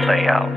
play out.